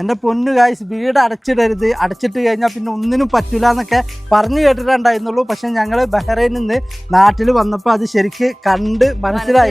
എന്റെ പൊന്നു കാശ് വീട് അടച്ചിടരുത്. അടച്ചിട്ട് കഴിഞ്ഞാൽ പിന്നെ ഒന്നിനും പറ്റില്ല എന്നൊക്കെ പറഞ്ഞു കേട്ടിട്ടുണ്ടായിരുന്നുള്ളൂ. പക്ഷെ ഞങ്ങൾ ബഹ്റൈനിൽ നിന്ന് നാട്ടിൽ വന്നപ്പോൾ അത് ശരിക്ക് കണ്ട് മനസ്സിലായി.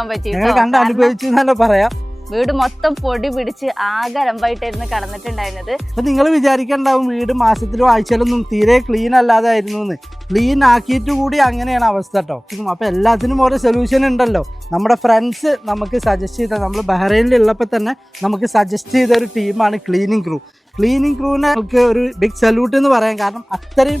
ഞങ്ങൾ. കണ്ട് അനുഭവിച്ചു എന്ന് തന്നെ പറയാം. വീട് മൊത്തം പൊടി പിടിച്ച് ആകെ അലമ്പായിട്ടായിരുന്നു കടന്നിട്ടുണ്ടായിരുന്നത്. അപ്പൊ നിങ്ങൾ വിചാരിക്കണ്ടാവും വീട് മാസത്തിലോ ആഴ്ചയിലൊന്നും തീരെ ക്ലീൻ അല്ലാതെ ആയിരുന്നു എന്ന് ക്ലീൻ ആക്കിയിട്ട് കൂടി അങ്ങനെയാണ് അവസ്ഥ കേട്ടോ അപ്പൊ എല്ലാത്തിനും ഓരോ സൊല്യൂഷൻ ഉണ്ടല്ലോ. നമ്മുടെ ഫ്രണ്ട്സ് നമുക്ക് സജസ്റ്റ് ചെയ്ത നമ്മൾ ബഹ്റൈനിൽ ഉള്ളപ്പോൾ തന്നെ നമുക്ക് സജസ്റ്റ് ചെയ്ത ഒരു ടീമാണ് ക്ലീനിങ് ക്രൂ ക്ലീനിങ് ക്രൂവിനെ നമുക്ക് ഒരു ബിഗ് സല്യൂട്ട് എന്ന് പറയാം. കാരണം അത്രയും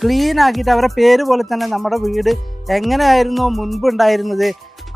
ക്ലീൻ ആക്കിയിട്ട് അവരുടെ പേര് പോലെ തന്നെ നമ്മുടെ വീട് എങ്ങനെയായിരുന്നു മുൻപ് ഉണ്ടായിരുന്നത്?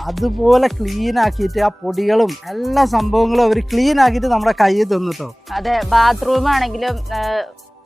അതുപോലെ ക്ലീൻ ആക്കിയിട്ട് ആ പൊടികളും എല്ലാ സംഭവങ്ങളും അവർ ക്ലീൻ ആക്കിയിട്ട് നമ്മുടെ കയ്യിൽ തന്നിട്ടോ അതെ ബാത്റൂം ആണെങ്കിലും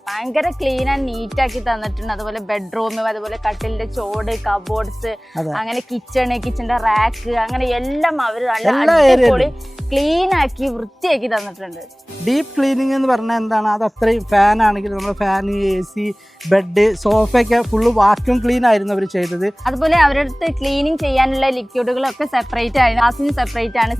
ഭയങ്കര ക്ലീൻ ആൻഡ് നീറ്റ് ആക്കി തന്നിട്ടുണ്ട്. അതുപോലെ ബെഡ്റൂം അതുപോലെ കട്ടിലിന്റെ ചോട് കബോർഡ്സ്. അങ്ങനെ കിച്ചണ് കിച്ചന്റെ റാക്ക് അങ്ങനെ എല്ലാം അവർ നല്ല അടിപൊളി ക്ലീൻ ആക്കി വൃത്തിയാക്കി തന്നിട്ടുണ്ട്. ഡീപ്പ് ക്ലീനിങ് എന്ന് പറഞ്ഞാൽ എന്താണ്? അത് അത്രയും ഫാൻ ആണെങ്കിൽ നമ്മൾ ഫാൻ എ സി ബെഡ് സോഫയൊക്കെ ഫുള്ള് വാക്യൂം ക്ലീൻ ആയിരുന്നു അവർ ചെയ്തത്. അതുപോലെ അവരുടെ അടുത്ത് ക്ലീനിങ് ചെയ്യാനുള്ള ലിക്വിഡുകളൊക്കെ സെപ്പറേറ്റ് ആണ് ഗ്ലാസിന് സെപ്പറേറ്റ് ആണ്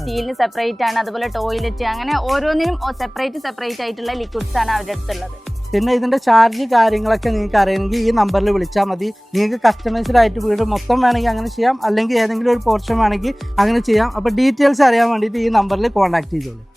സ്റ്റീലിന് സെപ്പറേറ്റ് ആണ് അതുപോലെ ടോയ്ലറ്റ് അങ്ങനെ ഓരോന്നിനും സെപ്പറേറ്റ് സെപ്പറേറ്റ് ആയിട്ടുള്ള ലിക്വിഡ്സ് ആണ് അവരുടെ അടുത്തുള്ളത് പിന്നെ ഇതിന്റെ ചാർജ് കാര്യങ്ങളൊക്കെ നിങ്ങൾക്ക് അറിയണമെങ്കിൽ ഈ നമ്പറിൽ വിളിച്ചാൽ മതി. നിങ്ങൾക്ക് കസ്റ്റമൈസ്ഡ് ആയിട്ട് വീട് മൊത്തം വേണമെങ്കിൽ അങ്ങനെ ചെയ്യാം. അല്ലെങ്കിൽ ഏതെങ്കിലും ഒരു പോർഷൻ വേണമെങ്കിൽ അങ്ങനെ ചെയ്യാം. അപ്പോൾ ഡീറ്റെയിൽസ് അറിയാൻ വേണ്ടിയിട്ട് ഈ നമ്പറിൽ കോൺടാക്ട് ചെയ്തോളൂ.